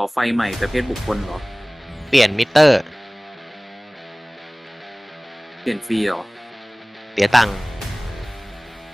อไฟใหม่ประเภทบุคคลเหรอ เปลี่ยนมิเตอร์ เปลี่ยนฟรีเหรอเสียตังค์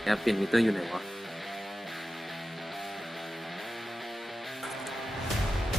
เนี่ยเปลี่ยนมิเตอร์อยู่ไหนวะ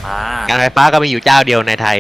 อ่าการไฟฟ้าก็มีอยู่เจ้าเดียวในไทย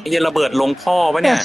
ไอ้เหี้ยระเบิดลงท่อปะเนี่ย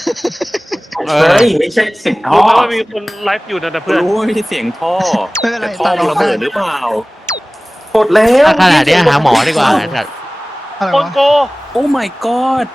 เออเฮ้ย ไม่ใช่เสิงท่อรู้ไหมว่ามีคนไลฟ์อยู่นะแต่กูเพื่อนรู้ว่าไม่ใช่เสียงท่อไม่เป็นไรแต่ท่อมันระเบิดหรือเปล่า กดแล้วถ้าขนาดเนี้ยหาหมอดีกว่าไอ้สัตว์อะไรคนวะโก โอ้ my god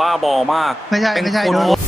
บ้าบอมากไม่ใช่เป็นไม่ใช่คนโดน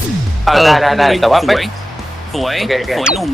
เออได้ได้ได้แต่ว่าสไม่ วย สวย โอเคโอเค สวยหนุ่ม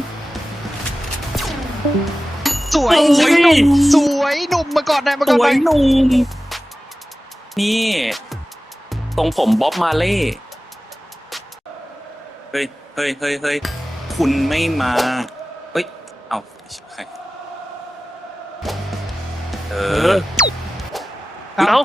สวยสวยหนุ่ม สวยหนุ่มมาก่อนได้มาสก่อนวได้ยหนุ่ม นี่ทรงผมบ๊อบมาเล่ เฮ้ยเฮ้ยเฮ้ยเฮ้ยคุณไม่มา เฮ้ย เอาไม่ใช่ เออ เอ้า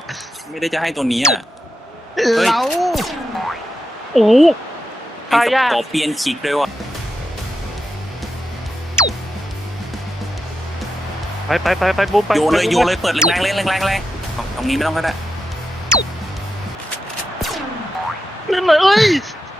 ไม่ได้จะให้ตัวนี้อะ เฮ้ย เราโอ้โหไอ้ทายาทสกอร์เปียนคิกด้วยว่ะไปไปไปไปบูมไปโยนเลยไปโยนเลยเปิดแรงๆเลยแรงๆเลยตรงตรงนี้ไม่ต้องก็ได้นั่นเลยเอ้ย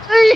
เอ้ย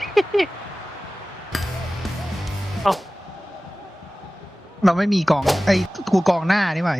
เราไม่มีกองไอ้กูกองหน้านี่หว่า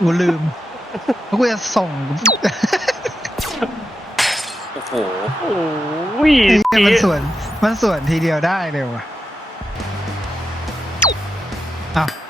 กูลืมแล้วกูจะส่งโอ้โหโอ้ยไอ้เหี้ยมันส่วน มันส่วนทีเดียวได้เลยว่ะ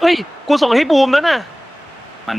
เอ้ย กูส่งให้บูมแล้วน่ะ มัน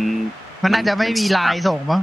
มันน่าจะไม่มีลายส่งมั้ง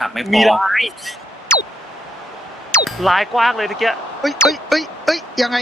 หักไม่พมีอลายลายกว้างเลยตะเกียเอ้ยเอ้ยเอ้ยเอ้ยยังไง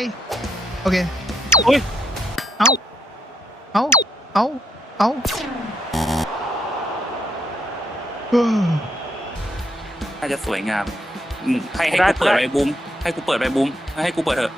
โอเคอุ้ย เอาเอาเอาเอาเออ น่าจะสวยงามอืมให้ให้กูเปิดใบบูมให้กูเปิดใบบูมให้กูเปิดเถอะ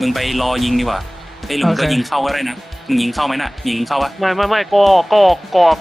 มึงไปรอยิงดีกว่าไอ้ยหรือมึงก็ยิงเข้าก็ได้นะมึงยิงเข้าไหมน่ะยิงเข้าปะไม่ไม่ไม่กอกกอกกอก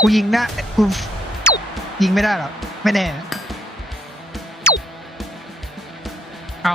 กูยิงหน้ากูยิงไม่ได้หรอกไม่แน่เอา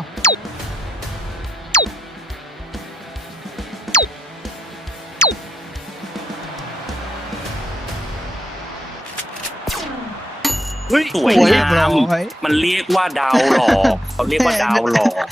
เฮ้ยสวยเรีงายบร้มอยมันเรียกว่าดาวหลอกเขาเรียกว่าดาวหลอก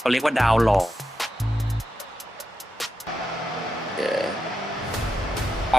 เขาเรียกว่าดาวหลอกเออ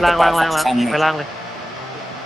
ล่างล่างล่างล่างช่ไงไปล่างเลย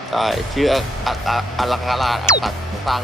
ใช่ชื่ออัตอัตอัลังกาลาอัตตัดฟัง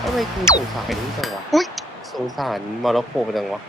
ทำไมกูสงสารนี่จังวะอุ๊ยสงสารมร็อกโกจังวะ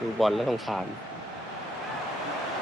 ดูบอลแล้วสงสาร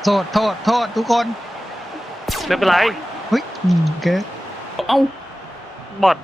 โทษโทษโทษทุกคน ไม่เป็นไร เฮ้ยอืมเกิดเอ้าบอด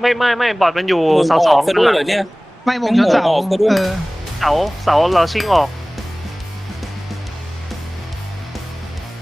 ไม่ไม่ไม่บอดมันอยู่มึงเสาอสออกงซะด้วยเหรอเนี่ย ไม่มงชนเสาไม่หมดออกก็ด้วย เออเสาเสาเราชิงออก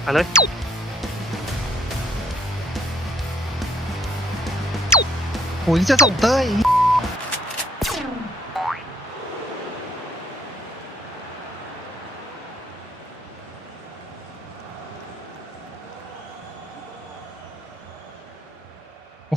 เอาเลยโอ้ยจะส่งเต้ย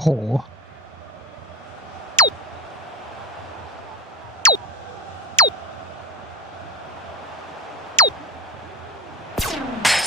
โอ้โห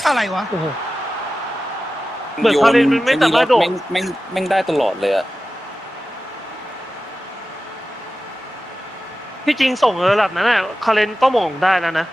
อะไรวะ โอ้โห เหมือนพาเลนมันไม่สามารถโดด แม่งแม่งแม่งได้ตลอดเลยอะที่จริงส่งระดับนั้นน่ะคาเลนก็มองได้แล้วนะ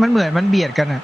มันเหมือนมันเบียดกันอะ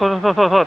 โทษโทษโทษ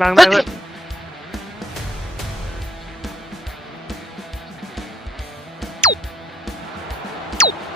ล้างได้เว้ย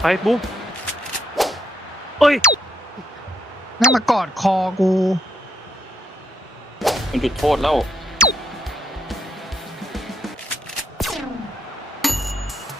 ไปบุ๊มเอ้ยแม่งมากอดคอกู มันจุดโทษแล้ว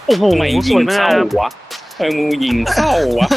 โอ้โหทำไมสยิวงยมาเข้ากวะเออมึงยิงเข้าวะ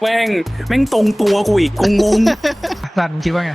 แม่งแม่งตรงตัวกูอีกกูงงรันคิดว่าไง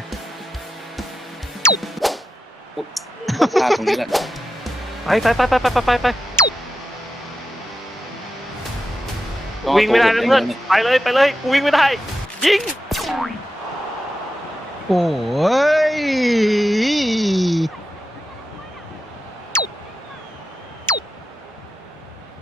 พลาดตรงนี้แหละไปไปไปไปไปไปไปวิ่งไม่ได้นะเพื่อนไปเลยไปเลยกูวิ่งไม่ได้ ยิง โอ้ย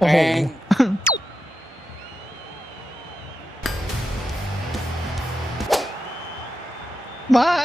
โอ้โห แม่งไม่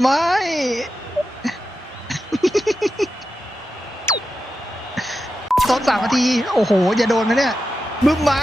ไม่ตอนสามนาที โอ้โห อย่าโดนนะเนี่ย บึ้มมา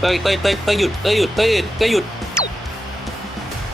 เต้ยเต้ยเต้ยเต้ยหยุดเต้ยหยุดเต้ยหยุดเต้ยหยุด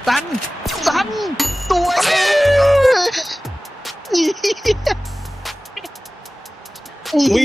สันสันตัวเองอี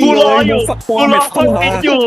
กูรออยู่กูรอคนติดอยู่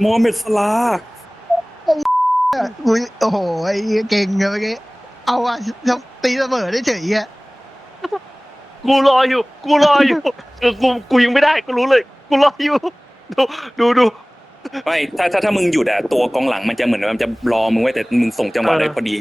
โมฮัมเหม็ดสลากูโอ้โหไอ้เหี้ยเก่งเลยเมื่อกี้เอาอะตีเสมอได้เฉยอะกูรออยู่ กูรออยู่เออกูกูยิงไม่ได้กูรู้เลย กูรออยู่ ดูดูดูไม่ถ้าถ้าถ้ามึงหยุดอะตัวกองหลังมันจะเหมือนมันจะรอมึงไว้แต่มึงส่งจังหวะได้พอดี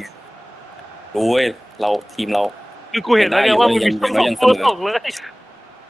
ดูเว้ยเราทีมเรา คือกูเห็นแล้วไงว่ามึงมียังยังตัวเสมอส่งเลย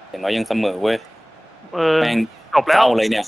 อย่างน้อยยังเสมอเว้ยเออแม่งจบแล้วเศร้าเลยเนี่ย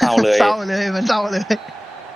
เศร้าเลยเศร้าเลยมันเศร้าเลย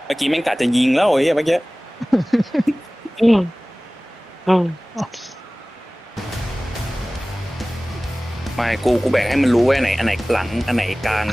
เมื่อกี้แม่งกะจะยิงแล้วไอ้เหี้ยเมื่อกี้อืมอืมไม่กูกูแบ่งให้มันรู้ไว้อันไหนอันไหนหลังอันไหนกลาง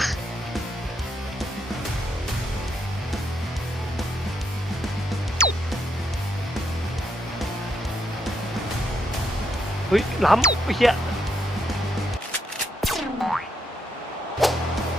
เฮ้ยล้ำไอ้เหี้ย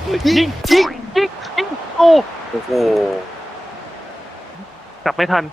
เฮ้ยยิงยิงยิงยิงโอ้โอ้โหกลับไม่ทัน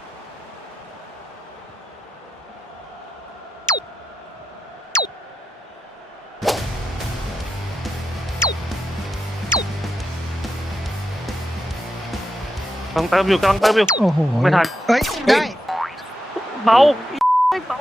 กำลังเติมอยู่กำลังเติมอยู่โอ้โหไม่ทันเฮ้ยได้เมาไม่เมา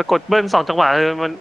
ปรากฏเบิ้ลสองจังหวะเลยมัน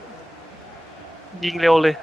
ยิงเร็วเลย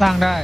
สร้างได้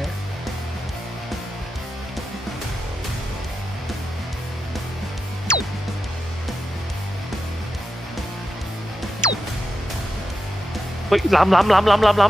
เฮ้ยล้ำล้ำล้ำล้ำล้ำล้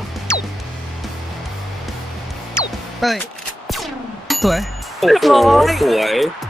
เฮ้ย สวย โอ้โหสวยำ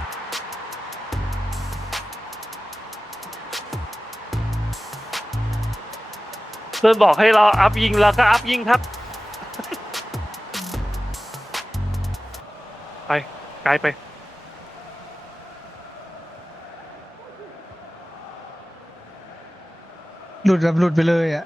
เพื่อนบอกให้เราอัพยิงเราก็อัพยิงครับ ไปไกลไป หลุดแบบหลุดไปเลยอะ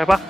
ไปปะ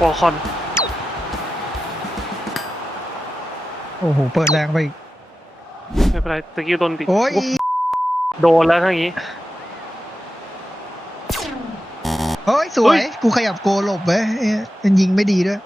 วอลคอน โอ้โห เปิดแรงไปอีกไม่เป็นไรตะกี้โดนติดโอ้ย โดนแล้วทั้งนี้ เฮ้ย สวยกูขยับโกหลบไว้เอ๊ะมันยิงไม่ดีด้วย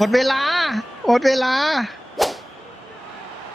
หมดเวลา หมดเวลา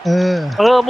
เออ เออโม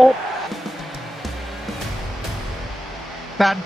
ดัน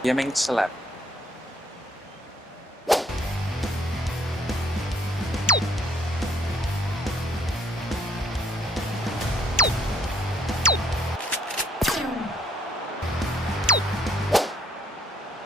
เหี้ยแม่งฉลับ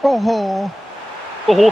โอ้โห โอ้โห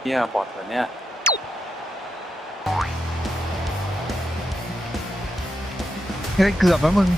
เหี้ยบอดเหรอเนี่ยเฮ้ยเกือบแล้วมึง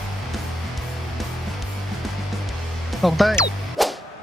ตรงเต้ย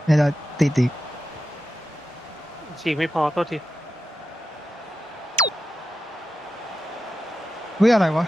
เนี่ยเราติดอีกฉีกไม่พอโทษทีอฮ้ยอะไรวะ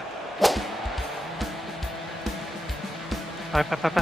ไปไปไปไป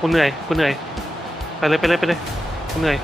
กูเหนื่อยกูเหนื่อย ไปเลยไปเลยไปเลยกูเหนื่อย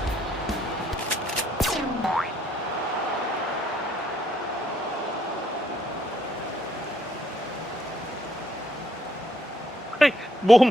เฮ้ยบูม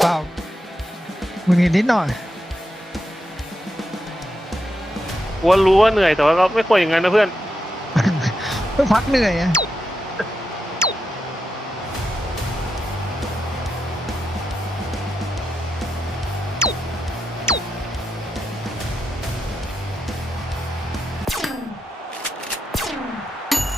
เปล่ามึงเห็นนิดหน่อยกูว่ารู้ว่าเหนื่อยแต่ว่าก็ไม่ควรอย่างนั้นนะเพื่อน เพื่อพักเหนื่อยอะ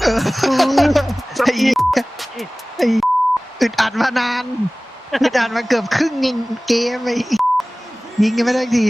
เออไอ้ไอ้อึดอัดมานานอึดอัดมาเกือบครึ่งเกมไอ้ยิงกันไม่ได้สักที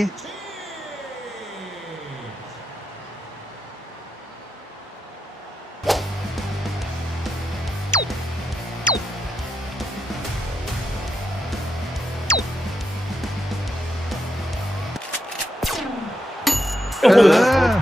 เออ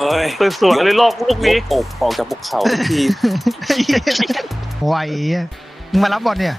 เฮ้ยสวยๆเลยลอกลูกนี้ยกอกออกจากภูเขาทุกทีไวอะมึงมารับบอลเนี่ย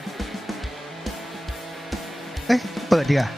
เอ้ย เปิดดีกว่า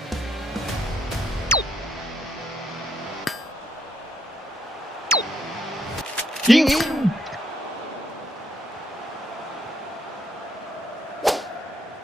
ยิงยิง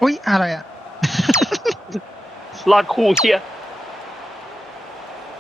อุ้ย อะไรอะ รอดคู่เชียร์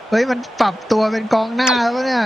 เฮ้ยมันปรับตัวเป็นกองหน้าแล้วปะเนี่ย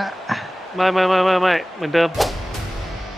ไม่ไม่ไม่ไม่ไม่เหมือนเดิม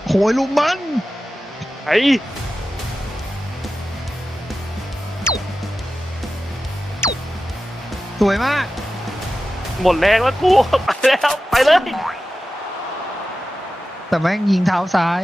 โหยลุมมัน ไอ้สวยมาก หมดแรงแล้วกู ไปแล้วไปเลย แต่แม่งยิงเท้าซ้าย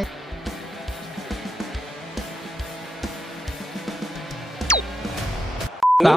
ซ้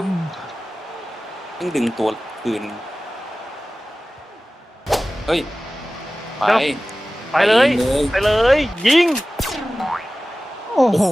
ต้องดึงตัวคืน เฮ้ย ไป ไปเลย ไปเลย ยิงำโอ้โห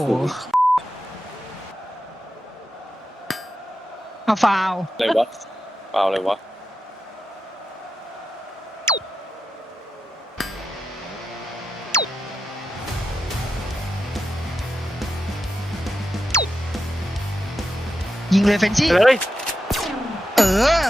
เอาฟาวล์อะไรวะเปล่าอะไรวะ ยิงเลยเฟนชี่ไปเลย เออ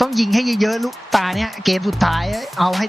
ต้องยิงให้เยอะๆลูกตาเนี้ยเกมสุดท้ายเอาให้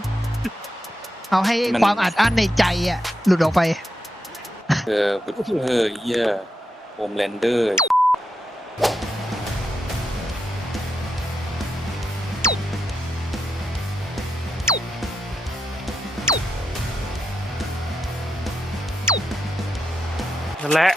เอาให้มัน ความอัดอั้นในใจอะ หลุดออกไป เออเออเยี่ยโฮมแลนเดอร์ นั่นแหละ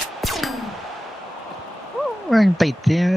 แม่งติดเนี่ย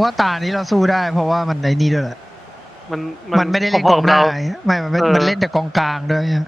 ว่าตานี้เราสู้ได้ เพราะว่ามันในนี่ด้วยแหละ มันมันไม่ได้เล่นพกอองๆบหน้าเราไม่มันไม่เออมันเล่นแต่กองกลางด้วยเนี่ย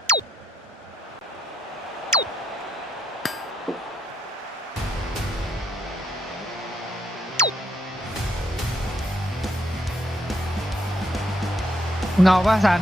เงาป่ะซัน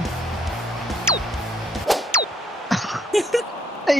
ไอ้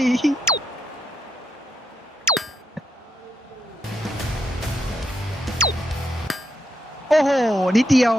โอ้โห นิดเดียว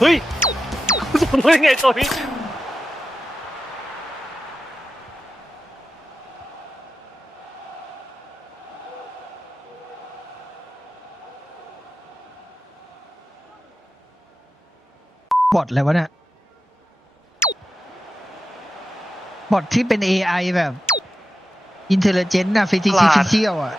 เฮ้ยสมมติไงตัวนี้บอทอะไรวะเนี่ยบอทที่เป็น AI แบบ Intelligent อะ Physical อะ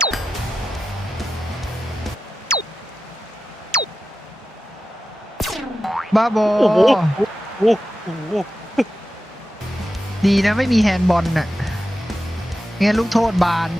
บ้าบอโอ้โหโอ้โหดีนะไม่มีแฮนด์บอลน่ะงั้นลูกโทษบาน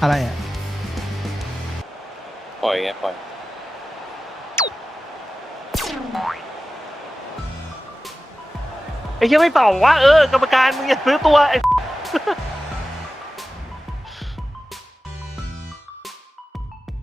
อะไรอะ ปล่อยไงปล่อย ไอ้เหี้ยังไม่เป่าวะเออกรรมการมึงอย่าซื้อตัวไอ้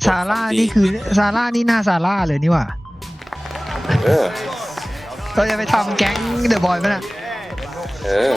ซาร่านี่คือซาร่านี่หน้าซาร่าเลยนี่หว่าเออ เราจะไปทำแก๊งเดอะบอยไหมน่ะเออ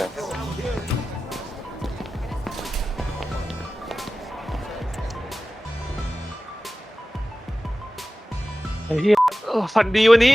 ไอ้เหี้ยเออฝันดีวันนี้